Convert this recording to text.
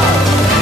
Oh,